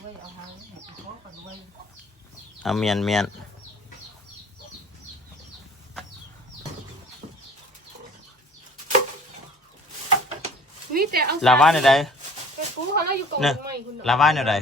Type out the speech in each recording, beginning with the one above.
ด้วยเอาให้ให้พ่อก็ด้วยเอาเมียนเมียนวิแต่เอาลาว่าในใดไปปูเขาแล้วอยู่กองเนี่ยใหม่คุณลาว่าในใด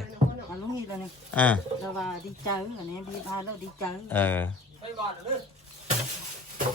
มาลุงนี่แล้วนี่อ่าเราว่าดีใจอันนี้ดีพาเราดีใจเออ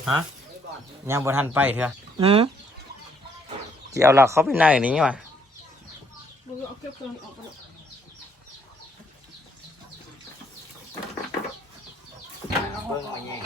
ฮะยังบ่ทันไปเถอะอืมจะเอาเราเขาไปไหนนี้วะดูเอาเก็บเครื่องออกกัน เบิ้งมาแย่ง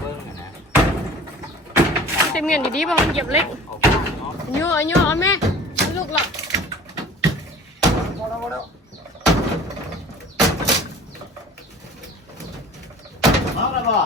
เบิ้งนะเต็มเงินดีๆป่ะมันเหยียบเล็กโย่โย่เอาแม่เอาลูกละออกแล้วบ่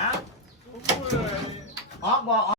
ฮะออกบ่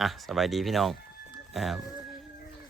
อะสบายดีพี่น้องอ่า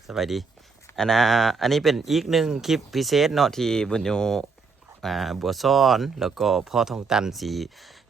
สบายดีอันน่ะอันนี้เป็นอีกหนึ่งคลิปพิเศษเนาะที่บุญโยอ่าบัวซ้อนแล้วก็พ่อทองตันสี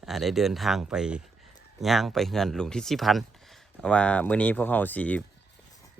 อ่าได้เดินทางไปย่างไปเฮือนลุงทิศพันธ์ว่ามื้อนี้พวกเขาสี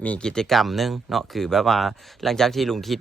มีกิจกรรมหนึงเนาะคือแบบว่าหลังจากที่ลุงทิศ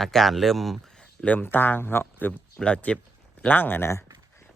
อาการเริ่มเริ่มต่างเนาะหรือเราเจ็บร่างอะนะ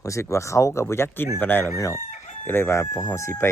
รู้สึกว่าเขากับบุยักกินไปได้หรอพี่เน้องก็เลยว่าพวกเขาสีไป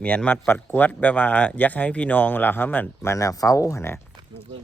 เมียนมัดปัดกวดแบบว่าอยากให้พี่น้องเราให้มันมันน่ะเฝ้าหั้นนะ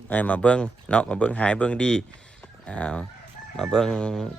เอ้ยมาเบิ้งเนาะมาเบิ้งหายเบิ้งดีอ่ามาเบิ้ง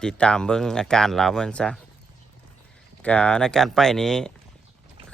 ติดตามเบิ้งอาการเรามันซะกาในการไปนี้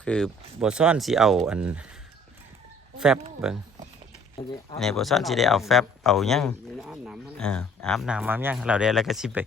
คือบทซ่อนสิเอาอันแฟบเบิ้งในบทซ่อนสิได้เอาแฟบเอาหยังเอออาบน้ำมาหยังเราได้แล้วก็สิไป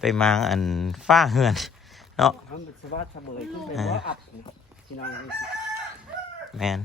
ไปมางอันฟ้าเหือนทำเป็นสวัสดิ์เสมอขึ้นไปว่าอับ พี่น้องแมน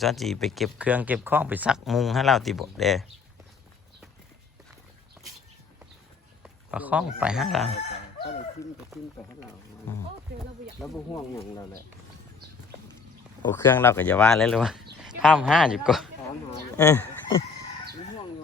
ซาจีไปเก็บเครื่องเก็บของไปซักมุงให้เราตีบเดปลาข้องไปให้เราก็เลยทิ้มก็ทิ้มไปให้เราโอ้เดี๋ยวเราไปอยากแล้วบ่ห่วงอย่างเราเลยโอ้เครื่องเราก็จะว่าเลยหรือว่าข้ามห้าอยู่ก่อน ถามหา เออ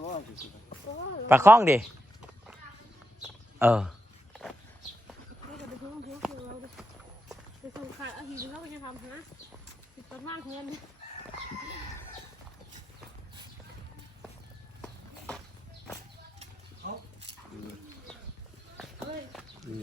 บ่ ห่วงอยู่ว่าสิเพราะว่าปลาข้องดิ เออเราจะไปทุ่งทุ่งคือเราไปส่งขายอาทิตย์เราไปจะทำฮะติดต้นมากเงิน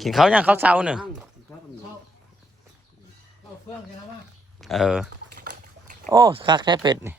กินเขาวยังเขาวเช้าหนึ่งเอาเฟื่องใช่ไหมว่าเออ โอ้คักแค่เป็ดนี่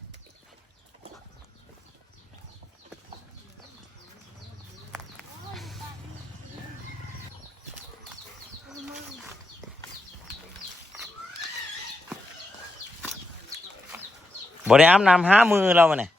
บริอามน้ำห้ามือเราเนี่ย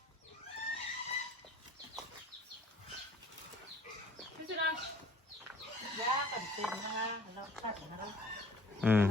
อืม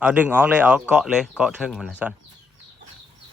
เอาดึงออกเลยเอาเกาะเลยเกาะเทิงมันนะซ่อน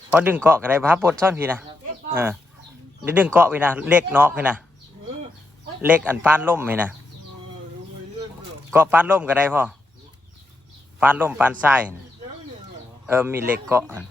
พอดึงเกาะก็ได้พาปลดซ่อนพี่นะเออเดี๋ยวดึงเกาะไปนะเล็กนอกไปนะเล็กอันปานล่มไปนะเกาะปานล่มก็ได้พ่อปานล่มปานทรายนะ เออมีเหล็กเกาะอัน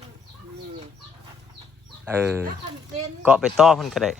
เออกันเป็นเกาะไปต่อเพิ่นก็ได้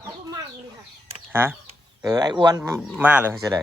เอาพวกมากเลยค่ะฮะเออไอ้อ้วนมาเลยจะได้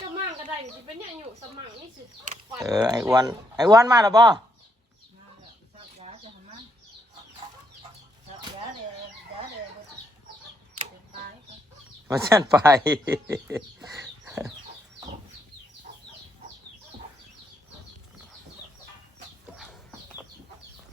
จะมากก็ได้จะเป็นอย่างอยู่สมังนี่สิเออไอ้อ้วนไอ้อ้วนมาแล้วบ่ยาจะทำมันยาเดี๋ยวยาเดี๋ยวเป็นตายมาเช่นไป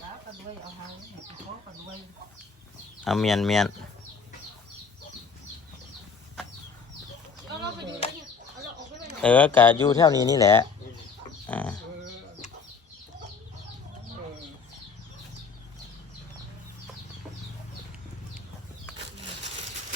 ยาก็ด้วยเอาให้ให้พ่อก็ด้วย เอาเมียนเมียนเอาเราไปดูแล้วเนี่ยเอาเราออกไปไปหน่อยเออกะอยู่แถวนี้นี่แหละอ่า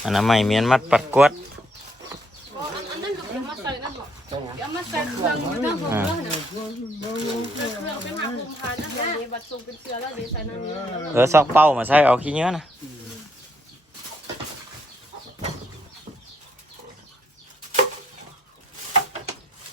อันนั้นไม่เมียนมัดปัดกวดอ๋ออันอันนั้นก็เอามาใส่นั่นบอกเอามาใส่เครื่องมือนั่นของเราเนี่ยเครื่องเป็นหาคุมพานนะฮะบัตรส่งเป็นเสือแล้วเดี๋ยวใส่นั่นนี่เออซอกเป้ามาใช้เอาขี้เนื้อนะ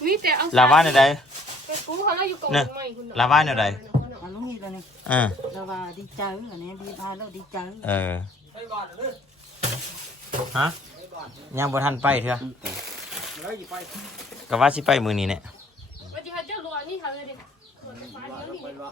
วิแต่เอา ลาว่าในใดไปกู้เขาแล้วอยู่กองใหม่คุณลาบ้านอยู่ไหนมาลุงนี่แล้วนี่อ่าเราว่าดีใจอันนี้ดีพาเราดีใจเออฮะยังบ่ทันไปเถอะแล้วอยู่ไปก็ว่าสิไปมื้อนี้เนี่ยวันที่เขาเจ้ารัวนี่เขาเลยดิรถไฟฟ้า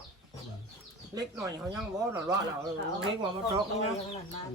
เดี๋ยวนี้เล็กหน่อยเขายังบ่หล่อหล่อเราเล็กว่ามาตอกนี่นะ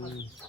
มา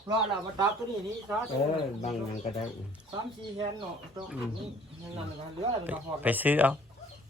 หล่อเรามาตอกตัวนี้นี่ซะเออบางอย่างก็ได้สามสี่แสนเนาะตอกนี่ยังนั่นกันเหลืออะไรก็หอดไปซื้อเอา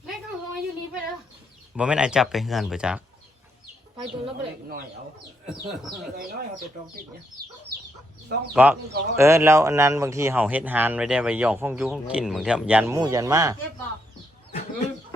แม่ข้างห้อยอยู่นี่ไปแล้วบ่แม่นไอ้จับไปเฮือนบ่จักไปตัวละเบรเล็กกหน่อยเอาเล็กน้อยเขาจะตอกติดเนี่ยต้องก็เออแล้วอันนั้นบางทีเฮาเฮ็ดหานไว้ได้ไว้ย่องของอยู่ของกินบางทียันหมู่ยันมาเก็บบอก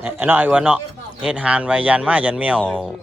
เอ้ยน้อยว่าเนาะเฮ็ดหานไว้ยันมายันแมว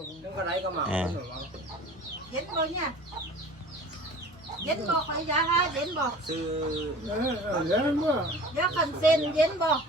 นึ กอะไรก็มาเย็นบ่เนี่ยเย็นบอกไปยาฮะเย็นบอกซื้อเดี๋ยวคันเซ็นเย็นบอก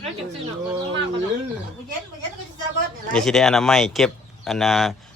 แล้วเก็บซื้อหนังมันมากกว่านั้นบ่เย็นบ่เย็นก็จะเบิดนี่แหละเดี๋ยวสิได้อนามัยเก็บอันน่ะ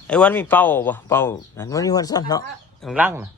ไอ้วันมีเป้าบ่เป้านั่นมันมีวันซ่อนเนาะข้างล่างน่ะ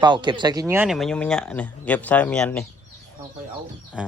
เป้าเก็บใส่ขี้เหงื่อนี่มันอยู่มันยะนี่เก็บใส่เมียนนี่เอาไปเอาอ่า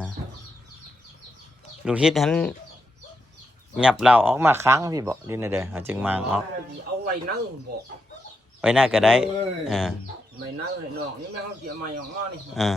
ลูกทิศหัน หยับเราออกมาค้างพี่บอกดินเด้อเขาจึงมางออกเอาไว้นั่งบอกไว้หน้าก็ได้อ่าไม่นั่งเลยน้องนี่แม่เขาเกี่ยมาอย่างง้อนี่อ่า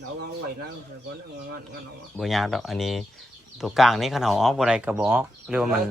เราเอาไว้นั่งแต่ก่อนนั่งงานงานเอาบ่ยากดอกอันนี้ ตัวกลางนี่ขนาดออกบ่ได้ก็บ่ออกเรียกว่ามัน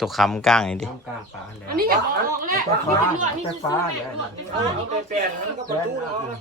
ตัวคำกลางนี่ดิทำกลางป่าแล้อัวนนี้ก็ออกแล้วนี่เป็นลวดนี่คือซื้อแม่ลวดไฟฟ้าเอาไปแปลนมันก็ประตูเนาะ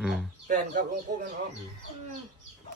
อืมแปลนกับลงคุกนั่นเนาะ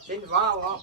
เส้นฟ้าเนาะ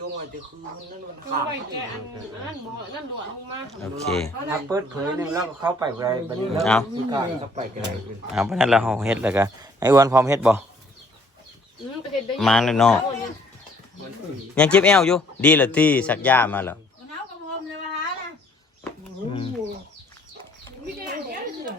จงไว้จะคือนั่นมันคือขาดไปแกอันนั้นบ่นั่นลวดลงมาโอเค ถ้าเปิดเผยเนี่ยเราก็เข้าไปไว้บัดนี้แล้วเอาสิกล้าเข้าไปก็ได้เอาเพราะนั้นเราเฮ็ดแล้วก็ไอ้อ้วนพร้อมเฮ็ดบ่ อืมไปเฮ็ดได้มาเลยเนาะ ยังเจ็บแอวอยู่ ดีละที่สักยามาแล้วมันเอากับผมเลยว่าหานะอืมมีแต่อันเดียว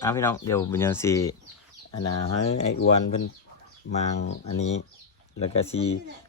เอาพี่น้องเดี๋ยวบุญยังสิอันน่ะให้ไอ้อ้วนเพิ่นมางอันนี้ แล้วก็สิ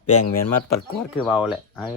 แบ่งแม่นมาปัดกวาดคือเว้าแหละให้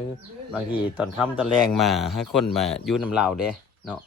บางทีตอนค่ำตอนแรงมาให้คนมาอยู่น้ำเหล้าเด้เนาะ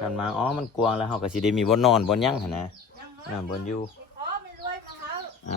กันมาอ๋อมันกวางแล้วเฮาก็สิได้มีบ่นอนบ่หยังหั่นนะน่ะบ่อยู่ขอไม่รวยมาเขาเอา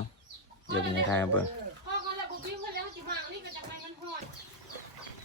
เดี๋ยวเป็นยังไงครับเบิ่งพ่อเขาแล้วบ่ปิ้วเขาแล้วสิมานี่ก็จะไปมันฮอด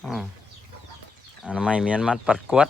อืมอนามัยเมียนมัดปัดกวาด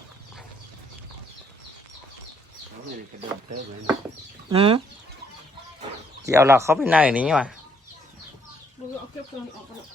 เอาเงินกระโดดเติบเลยอืมสิเอาเราเข้าไปในนี้ว่ะ บ่เอาเก็บเครื่องออกก่อน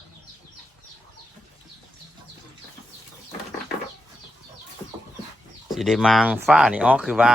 สิได้มางฟ้านี่อ๋อคือว่า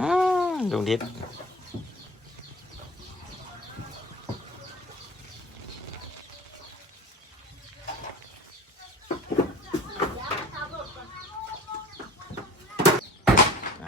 อืมดวงทิศอ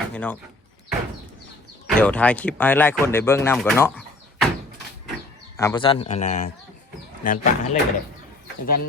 ะพี่น้อง เดี๋ยว ถ่ายคลิปให้ไล่คนได้เบิ้งน้ำก่อนเนาะอ่าเพราะฉะนั้นอันน่ะนั่นปะให้เลยก็ได้เพราะฉะนั้น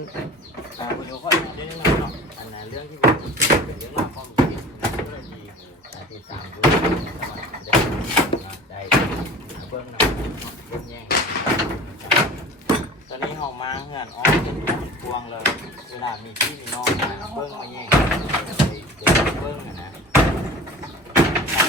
อ่าเดี๋ยวค่อยเรื่องเนาะอันน่ะเรื่องที่เป็นเรื่องราวความคิดนะก็เลยดีอ่าติดตามดูได้ได้เบิ้งน้ำเบิ้งแย่งตอนนี้ห้องมาเฮือนอ๋อเป็นพวงเลยเวลามีพี่มีน้องมาเบิ้งมาแย่งเบิ้งอะนะ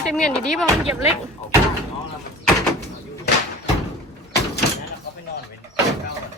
เต็มเงินดีๆบ่มันเหยียบเล็ก เอาไปน้องแล้วมันสิเอาอยู่เนี่ยงั้นเราก็ไปนอนเป็นเก้าวัน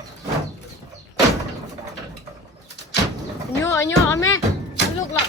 อันย่ออันย่อเอาแม่เอาลูกละ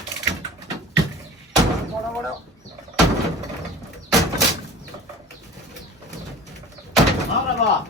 ออกแล้วบอก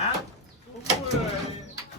ฮะ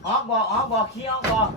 ออกบอกออกบอกขี้ออกบอก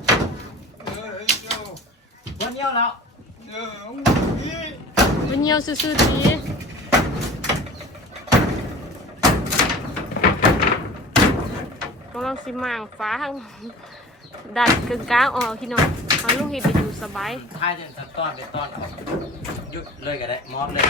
วันเดียวแล้วมันเหี่ยวซื่อๆทีกำลังสิมางฟ้าทาง ดัดกึ่งกลางออกพี่น้องเอาลูกเห็ดไปอยู่สบายท้ายจะตัดตอนเป็นตอนเอาหยุดเลยก็ได้มอดเลย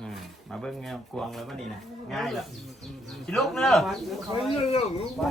อืมมาเบิ้งแนวกวางเลยวันนี้นะง่ายเหรอสิลูกเนอะ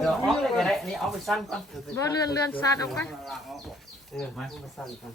เดี๋ยวออกเลยก็ได้นี่เอาไปสั้นก่อนบ่เลื่อนเลื่อนซาดออกไปเออมามาสั่นกัน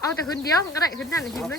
เอาแต่ขึ้นเดียวมันก็ได้ขึ้นนั่นเห็นไหม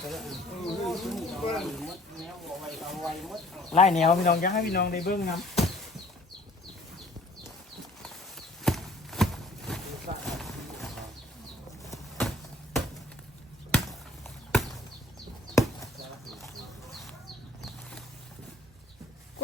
ไล่แนวพี่น้องอยังให้พี่น้องได้เบิ้งนำ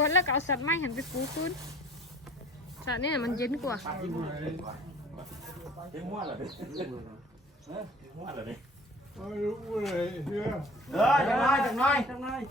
นแล้วก็เอาสัตว์ไม้หันไปปูขึ้นสัตว์นี่มันเย็นกว่าถึงหัวเหรอถึงหัวเหรอดิไม่รู้เลยเออจังน้อยจังน้อยจังน้อย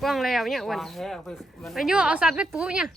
กว้างแล้วเนี่ยอ้วันวางแห้งไปมันไปอยู่เอาสัตว์ไปปูเนี่ย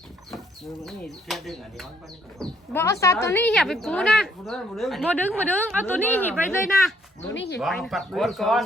ดึงนี่แค่ดึงอันนี้มันไปนี่ก่อนบอกเอาสัตว์ตัวนี้อย่าไปปูนะบุเด้บุเด้บ่ดึงบ่ดึงเอาตัวนี้หีบไปเลยนะตัวนี้หีบบ่ไปเอานะปัดกวดก่อน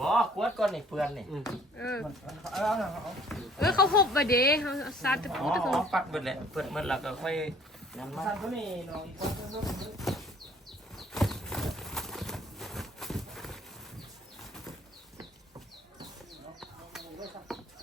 บ่กวดก่อนนี่เปื่อนนี่เออเอาเอาเอาเออเขาหบไปเด้เอาเอาสัตว์ไปอ๋ปูอตะอ๋กุอปัดเบิดแหละเปิดเบิดแล้วก็ค่อยนั่นมาท่านคนนี้น้องอีกคน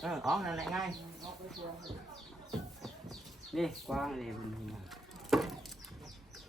เอออ๋อนั่นแหละง่ายนี่กว้างนี่มัน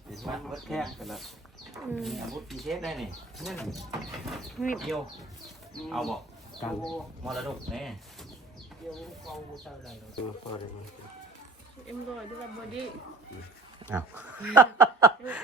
เป็นปัวัดดเบิวัดดแค่แค่กันละอืมนี่อาวุธปีเทสได้นี่นั่นนี่เดียวเอาบ่กันมรดกแน่เดี๋ยวเขาใส่อะไรเออพอได้มั้ยเอ็มร้อยด้วยบอดี้อ้าว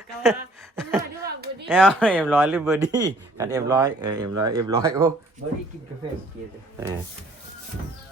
เกาละเอ็มร้อยด้วยบอดี้เอ้าเอ็มร้อยหรือเบอร์ดี้กันเอ็มร้อยเออเอ็มร้อยเอ็มร้อยโอ้บ่ได้กินกาแฟเกียร์เลยเออ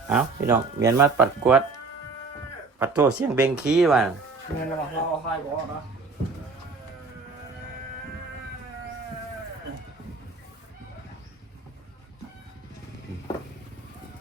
เอาพี่น้องเมียนมาปัดกวด ปัดโตเสียงเบงขี้ว่ะเงินเราเอาให้บ่นะ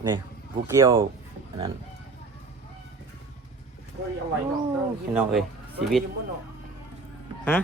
นี่ผู้เกี่ยวอันนั้นก็เอาไว้เนาะพี่น้องเอ้ยชีวิตฮะ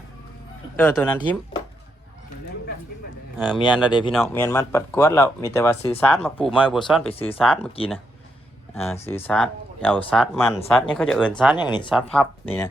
เออตัวนั้นทิม เออเมียนเราเดี๋ยวพี่น้องเมียนมันปัดกวดเรามีแต่ว่าซื้อซาดมาปลูกมาบัวซ้อนไปซื้อซาดเมื่อกี้นะอ่าซื้อซาดเอาซาดมันซาดนี่เขาจะเอินซาดอย่างนี้ซาดพับนี่นะ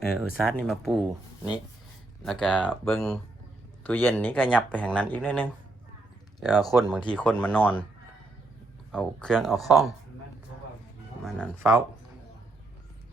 เออเอาซาดนี่มาปูนี่แล้วก็เบิ้งตู้เย็นนี้ก็ยับไปแห่งนั้นอีกนิดนึงเดี๋ยวคนบางทีคนมานอน เอาเครื่องเอาข้อง มานั่นเฝ้า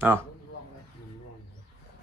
เนาะ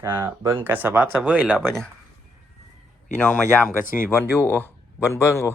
ก็เบิ้งกะสะบัดสะเว้ยแล้วปะเนี่ย พี่น้องมายามก็สิมีบอลยู่โอบอลเบิ้งโอ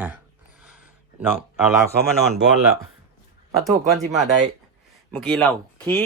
อะน้องเอาเราเขามานอนบอลแล้วปัดทุกก่อนที่มาได้เมื่อกี้เราขี้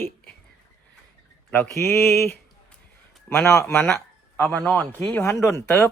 เราขี้มานอนมันอะเอามานอนขี้อยู่หันดนเติบ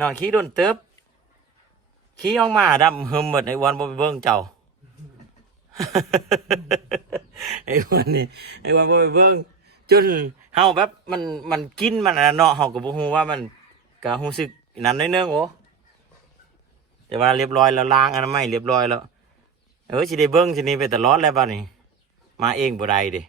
นอนขี้ดนเติบขี้ออกมาดำเฮิมหมดไอ้วันบ่ไปเบิ่งเจ้า ไอ้วันนี้ไอ้วันบ่ไปเบิ่งจนเฮาแบบมันมันกินมันอะเนาะเฮาก็บ่ฮู้ว่ามันก็รู้สึกนั้นน้อยนึงโอ้แต่ว่าเรียบร้อยแล้วล้างอนามัยเรียบร้อยแล้วเออสิได้เบิ่งสินี้ไปตลอดแล้วบัดนี้ มาเองบ่ได้เด้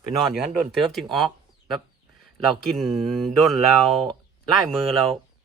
ไปนอนอยู่หันโดนเติบจึงออกแบบเรากินโดนเราไล่มือเรา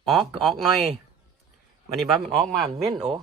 ออกออกหน่อยมันนี่บัดมันออกมามันเหม็นโอ้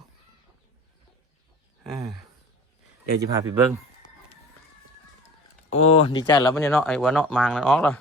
อ่า ดี๋ยวจะพาไปเบิ่งโอ้ดีใจแล้วมันเนี่ยเนาะไอ้วันเนาะมางแล้วออกแล้ว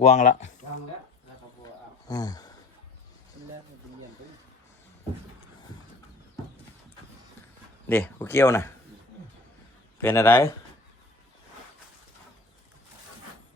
กวางละอ่าเดี๋ยวกูเกี่ยวนะเป็นอะไร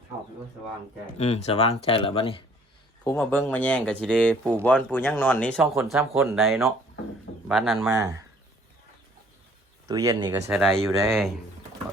เอาไปว่าสว่างใจอืมสว่างใจแล้วบ้านี้ผู้มาเบิ้งมาแย่งกับชิเดปู่บอลปู่ยังนอนนี่สองคนสามคนใดเนาะบ้านนั้นมา ตู้เย็นนี่ก็ใช้ได้อยู่ได้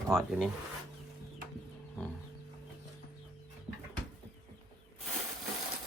ออดๆอยู่นี่อืม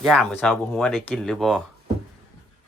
ย่ามือเช้าบุหัวาได้กินหรือบ่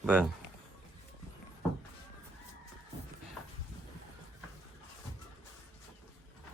เบิ่ง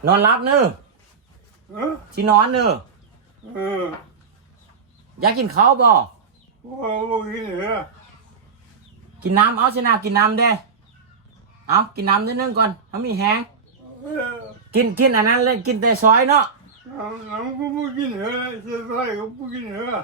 นอนรับเนอะเออสินอนเนอะเอออยากกินข้าวบ่ว่าบ่กินเหรอกินน้ำเอาสินากินน้ำเด้ เอากินน้ำนิดนึงก่อนถ้ามีแห้งเออกินกินอันนั้นเลยกินแต่ซอยเนาะน้ำน้ำก็บ่กินเหรอเสียใจก็บ่กินเหรอ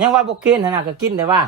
ยังว่าบ่กินหั่นน่ะก็กินแต่ว่า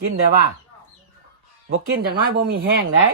กินแต่ว่าบ่กินจากน้อยบ่มีแห้งได้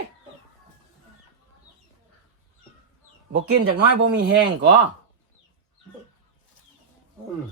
บ่กินจากน้อยบ่มีแห้งก็เออ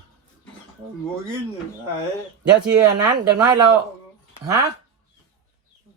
บ่กินไอ้เดี๋ยวทีอันนั้นจากน้อยเราฮะ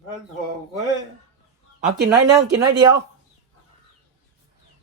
ท่านถอดไว้เอากินน้อยหนึงกินน้อยเดียว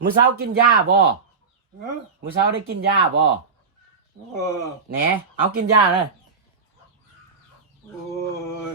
มื้อเช้ากินยาบ่เนาะมื้อเช้าได้กินยาบ่เออแหนเอากินยาเลยโอ้ย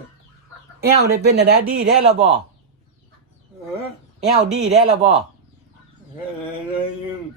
แอวได้เป็นอะไรดีได้แล้วบ่เอเอลดีได้แล้วบ่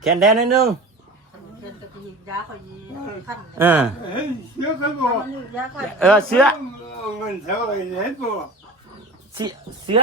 แขนแดนนิดนึงคันเขี ยนตะกี้ยาเขายีขั้นเออมันอยู่ยาขั้นเออ เสื้อมันเท่าไหร่เห็นบ่เสื้อเสื้อ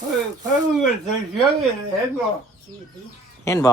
เฮ้ยเขาเงินเสียเห็นบ่สี่ทีเห็นบ่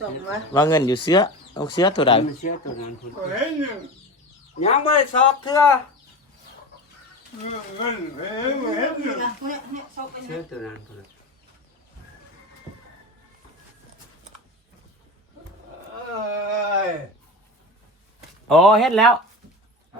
ส่งไว้ว่าเงินอยู่เสื้อเอาเสื้อตัวใดมันเชื่อตัวนั้นคุณเห็นยังยังไม่ได้สอบเถื่อเงินเห็นเห็นยังนะเนี่ยเนี่ยส่งไปเชื่อตัวนั้นคุณ เอ้ ยโอ้เฮ็ดแล้ว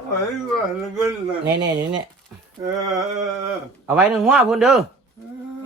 เฮ้ยว่าเงินนะนี่นี่นี่นี่เออเอาไว้หนึ่งหัวพุ่นเด้อ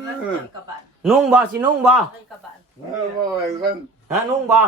เงินใส่กระบะนุ่งบ่สินุ่งบ่ใส่กระบะเออบ่ไอ้กันฮะนุ่งบ่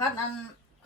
ขั้นอัน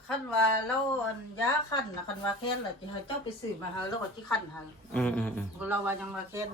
ขั้นว่าเราอันยาขั้นนะขั้นว่าแค้นล่ะจะให้เจ้าไปซื้อมาหาแล้วก็ที่ขั้นหันอืมอืมอืมเราว่ายังว่าแค้น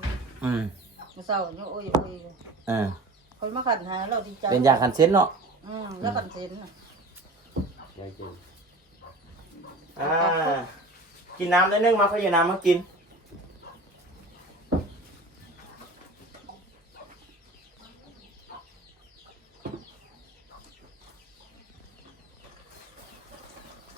อืมมื้อเช้าเนี่ยโอ้ยโอ้ยอ่าคนมาขั้นหาเราดีใจเป็นยาคันเซ็นเนาะ อืมแล้วกันเซ็นน่ะยายเจนอ่ากินน้ำได้นึ่งมาเขาอยู่น้ำมากิน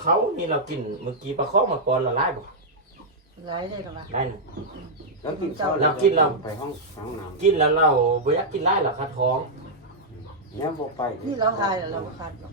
เขา นี่เรากินเมื่อกี้ปลาข้อมาก่อนละลายบ่หลายเลยนะว่าได้หนึ่งแล้วกินข้าวแล้วกินแล้วไปห้องห้องน้ำกินแล้วเราบ่อยากกินได้หรอคะท้องเนี่ยบ่ไปนี่เราทายแล้วเราก็คันหรอก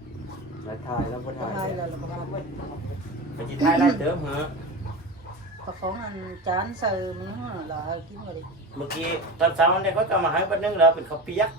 แล้วทายแล้วบ่เราทายทายแล้วเราก็คันไปกินได้ได้เดิมเหรอประของอันจานเสริมนี่ฮะเราเอากินมาดิเมื่อกี้ตอนเช้าเนี่ยเขาก็มาให้บัดนึงแล้วเป็นข้าวเปียก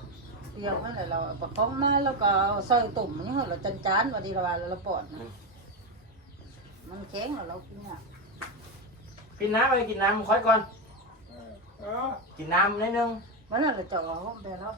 เปรี้ยวนั่นแหละเราประของมาแล้วก็เอาใส่ตุ่มนี่ฮะเราจันจานมาดีเราว่าเราปอดนะ มันแข็งแล้วเรากินอะกินน้ำไปกินน้ำค่อยก่อนเออกินน้ำนิดนึงวันนั้นเราเจาะห้องไปแล้ว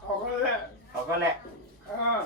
เอาก็แล้ว เขาก็แหละ เออ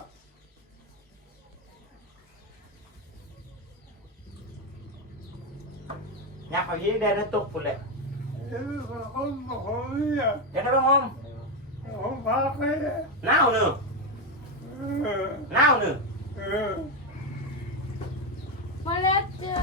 ยักเอายีได้แล้วตกปุ่นเลยเฮ้ยคนคนเนี่ยเดี๋ยวนะพี่หอมผมพาไปหนาวหนึ่งเออหนาวหนึ่งเออมาแล้วจ้า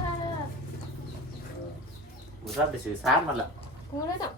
กูชอบไปสื่อสารมันละกูได้จับ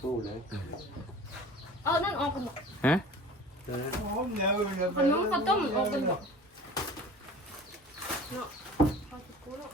สู้เลยเอานั่นออกกันหมดฮะตัวนั้นผมเนี่ยเนี่ยขนมข้าวต้มออกกันหมดเนาะข้าวกูเนาะ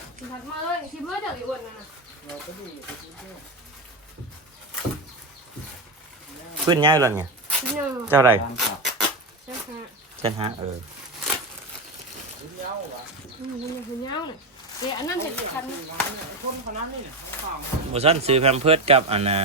กิน ผัดมาเลยชิมเลยเดี๋ยวอีอ้วนนั่นน่ะเราก็ดีขึ้นง่ายเลยไงกินยังเจ้าไรตามจับใช่ค่ะเช่นฮะเอออืมมันยังคือยาวน่ะเดี๋ยวอันนั้นเห็ดคันนะบุษันซื้อแพมเพิร์ดกับอันน่ะ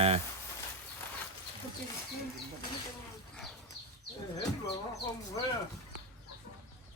เห็นบอกว่าผมเว้ยเอา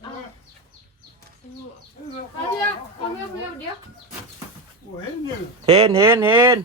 เดี๋ยวเอาเดี๋ยวเดี๋ยวเดี๋ยวเห็นยัง เห็นเห็นเห็น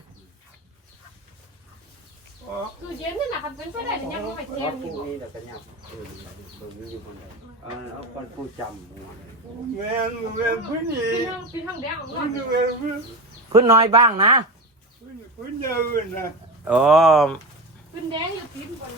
คือเย็นนี่นะคันเป็นไปได้จะยังไม่เพเทียราะมพอีรุ่กงบ่นี้เราก็ยังเออเบิ่งอยู่บนใดเอาเอาคนผู้จำหัวเลยแม่แม่ผู้หญิปีงทางปีทางแดงออกมาผู้หญิงแม่ผู้ขึ้นน้อยบ้างนะผู้หญิงผู้เดินนะโอ้เป็นแดงอยู่ตีนบน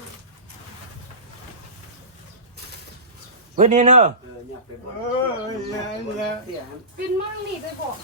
พื้นนี้เนอะเออเนี่ยไปบเอนอเนี่ยเนี่ยเสียเป็นมั่งนี่ไปบอก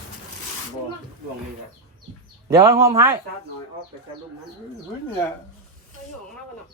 บ่ดวงนี้แหละเดี๋ยวหอมให้ชาติน้อยออกไปใช้ลูกนั้นผู้หญิงไปหยองมากกันเนาะ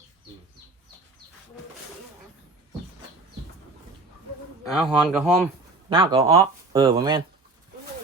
เอาหอนกับหอมหน้ากับออก เออบ่แม่น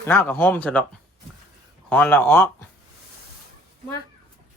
หน้ากับหอมซะดอกหอนแล้วออกมา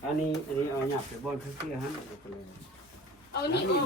อันนี้อันนี้เอาหยับไปบนเพื่อๆหันเอาไปเลยเอาอันนี่นี้อ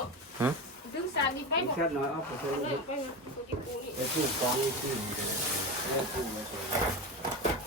อก มันนั่งไปเลยไปโยดึงสารนี่ไปบอกชาติน้อยออกไปใช้เลลูยกไปนะตัวที่กูนี่ไปถูกกองขึ้นแล้วถูกไปเลย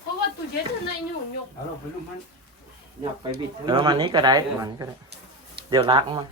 เพราะว่าตู้เย็นในหยุ่งหยกเอาลงไปลูกมันหยับไปบิดเออมันนี้ก็ได้มันนี้ก็ได้ เดี๋ยวล้างมา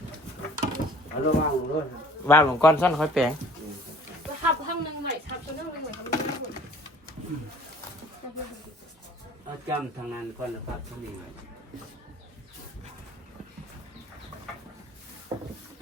เอาระวังด้วยวางลงก้อนซ่อนค่อยแปลงก็ทับทำหนึ่งใหม่ทับตัวนึงใหม่ทำหนึ่งใหม่เอาจำทางนั้นก่อนนะครับที่นี่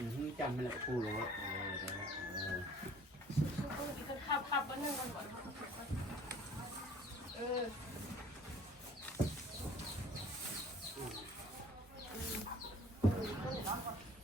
อือฮึจำไม่ละคู่เลยเออได้ละเออขับขับบ้านนึงก่อนก่อนเออ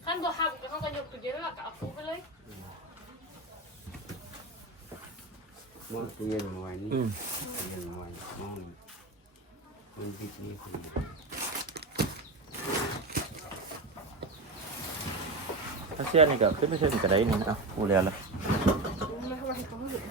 ขั้นบ่ขับก็เขาก็ยกตัวเดียวแล้วก็เอาฟูไปเลยมันเตียนไว้นี่เตียนไว้มองมันบิดนี่คนเดียว ถ้าเชื่อนี่ก็ขึ้นไปขึ้นก็ได้นี่นะเอาพูดแล้วละไม่ให้เขาเห็น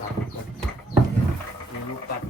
ตัดก่อนมีลูกปัด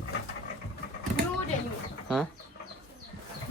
ยูเด่นอยู่ฮะ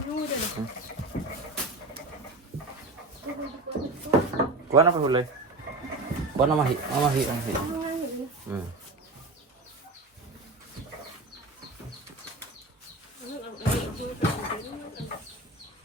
ยูเด่นกวนเอาไปพูดเลยกวนเอามาหิเอามาหิเอามาหิอืม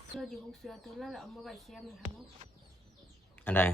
เสื้ออยู่ห้องเสื้อตัวแล้วเอามาไว้แคมนะคะเนาะ อันใด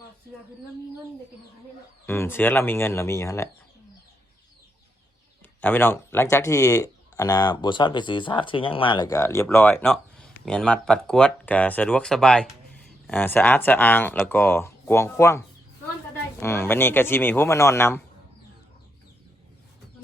ว่าเสื้อขึ้นแล้วมีเงินได้กินคะเนี่ยเนาะอืมเสือเรามีเงินเรามีอยู่นั่นแหละเอาพี่น้องหลังจากที่อันน่ะบัวซอดไปซื้อซาดซื้อหยังมาแล้วก็เรียบร้อยเนาะเมียนมัดปัดกวดก็สะดวกสบายอ่าสะอาดสะอางแล้วก็กวางขว้างนอนก็ได้อืมวันนี้ก็สิมีผู้มานอนนำ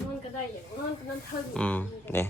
นอนก็ได้อย่างนอนก็นอนถึงอืมนี่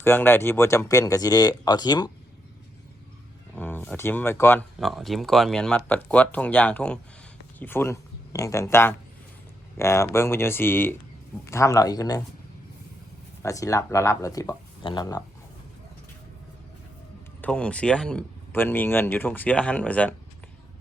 เครื่องใดที่บ่จำเป็นก็สิได้เอาทิมอืม เอาทิมไว้ก่อนเนาะทิมก่อนเมียนมัดปัดกวดทุ่งยางทุ่งขี้ฝุ่นหยังต่างๆก็เบิ่งเพิ่นอยู่สิถามเราอีกคนนึงว่าสิรับเรารับเราที่บ่จันรับรับทุ่งเสือหันเพิ่นมีเงินอยู่ทุ่งเสือหันว่าซั่น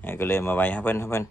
เอ้ยก็เลยมาไว้ให้เพิ่นให้เพิ่น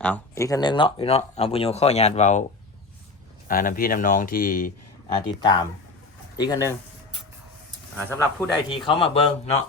เอาอีกคนนึงเนาะพี่เนาะเอาบุญโยข้อญาติเว้าอ่าน้ำพี่น้ำน้องที่อ่าติดตาม อีกอันหนึ่ง อ่าสำหรับผู้ใดที่เขามาเบิงเนาะ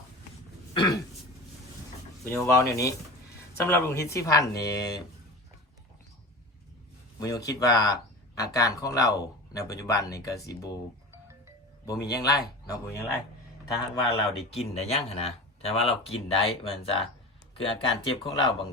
บุญโยเบาเนี่ยนี้สำหรับลุงทิศที่พันธ์นี่บุญโยคิดว่าอาการของเราในปัจจุบันนี่ก็สิบบ่มียังไรเนาะบ่มียังไรถ้าหากว่าเราได้กินได้หยังหั้นนะถ้าว่าเรากินได้มันจะคืออาการเจ็บของเราบาง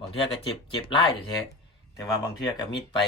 บางเทื่อก็เจ็บเจ็บไล่แท้ๆแต่ว่าบางเทื่อก็มิดไป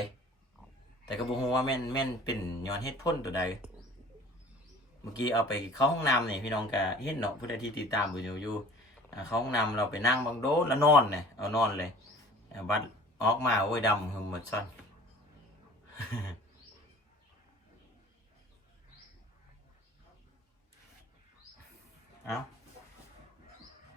แต่ก็บ่ฮู้ว่าแม่นแม่นเป็นย้อนเหตุผลตัวใด เมื่อกี้เอาไปเข้าห้องน้ำเนี่ยพี่น้องก็เห็นเนาะผู้ใดที่ติดตามอยู่อยู่เข้าห้องน้ำเราไปนั่งบางโดแล้วนอนเนี่ยเอานอนเลยบัดออกมาโอ้ยดำหึมหมดซ่อนเอา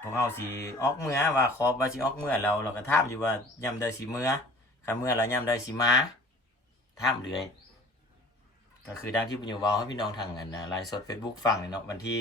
พวกเราสิออกเมื่อว่าขอบว่าสิออกเมื่อเราเราก็ถามอยู่ว่ายามใดสิเมื่อคันเมื่อเรายามใดสิมาถามเรื่อย ก็คือดังที่ปุญญวาให้พี่น้องทางกันนะไลฟ์สดเฟซบุ๊กฟังเนี่ยเนาะวันที่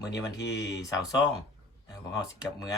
มื้อนี้วันที่สาวซ่องพวกเราสิกับเมื่อ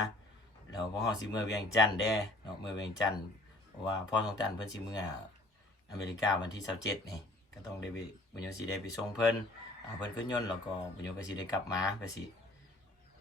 แล้วพวกเราสิเมื่อเวียงจันทน์แด้เนาะเมื่อเวียงจันทน์เพราะว่าพ่อทองจันทน์เพิ่นสิเมื่ออเมริกาวันที่27นี่ก็ต้องได้ไปบุญโยสิได้ไปส่งเพิ่นอ่าเพิ่นขึ้นยนต์แล้วก็บุญโยก็สิได้กลับมาก็สิ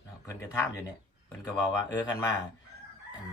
เนาะเพิ่นก็ถามอยู่เนี่ยเพิ่นก็เว้าว่าเออคันมาอัน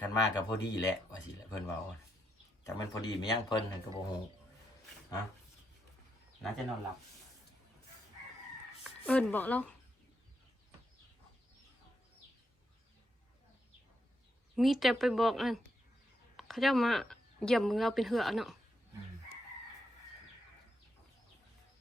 คันมาก็พอดีแหละว่าสิแหละเพิ่นเว้าแต่มันพอดีมียังเพิ่นก็บ่ฮู้ฮะ น่าจะนอนหลับ เอิญบอกเรามีแต่ไปบอกอันเขาจะมาเยี่ยมมึงเราเป็นเหือเนาะ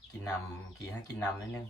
กินน้ำกี่ให้กินน้ำนิดนึง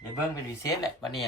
เดี๋ยวเบิ้งเป็นวิเศษแหละวันนี้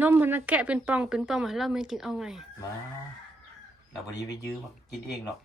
นมมันนะแกะเป็นปองเป็นปองมาให้เราไม่จริงเอาไงมาเราบดีไปยืมมากินเองหรอก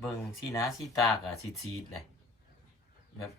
เบิ่งสีหน้าสีตากะซีดๆเลยแบบ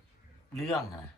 เรื่องอะนะ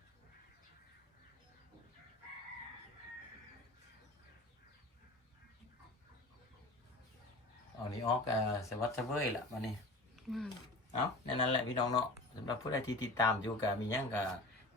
เอานี่ออกอ่าสวัสดิ์เสวยละวันนี้อืมเอาแนั่นนั่นแหละพี่น้องเนาะสำหรับผู้ใดที่ติดตามอยู่กับมีหยังกับ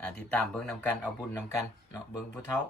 อ่าติดตามเบิ้งนำกันเอาบุญนำกันเนาะเบิ้งผู้เฒ่า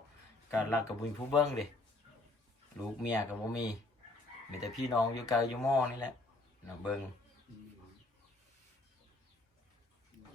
ก็รักกับบุญผู้เบิ้งเดิลูกเมียกับบ่มีมีแต่พี่น้องอยู่ไกลอยู่หม้อนี่แหละเนาะเบิ้ง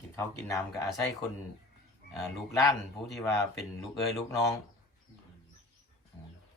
กินข้าวกินน้ำก็อาศัยคนลูกล้านผู้ที่ว่าเป็นลูกเอ้ยลูกน้อง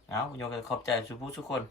เอาคุญยมก็ขอบใจสุภูทุกคน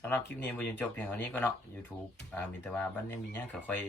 สำหรับคลิปนี้บุญยงจบเพียงเท่านี้ก็เนาะยูทูบมีแต่ว่าบ้านนี้มีเงี้ยค่อย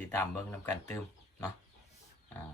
ติดตามเบิ้งนำกันเติมเนาะอ่า